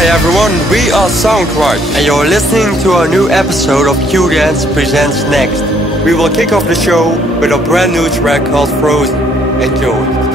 Hi everyone, we are Sound Rush, and you're listening to a new episode of Q Dance Presents Next. We will kick off the show with a brand new track called Frozen. Enjoy.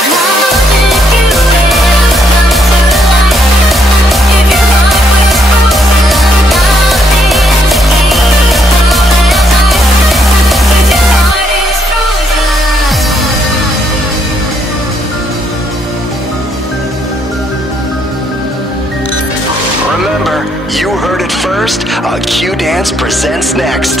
You heard it first. A Q Dance presents next.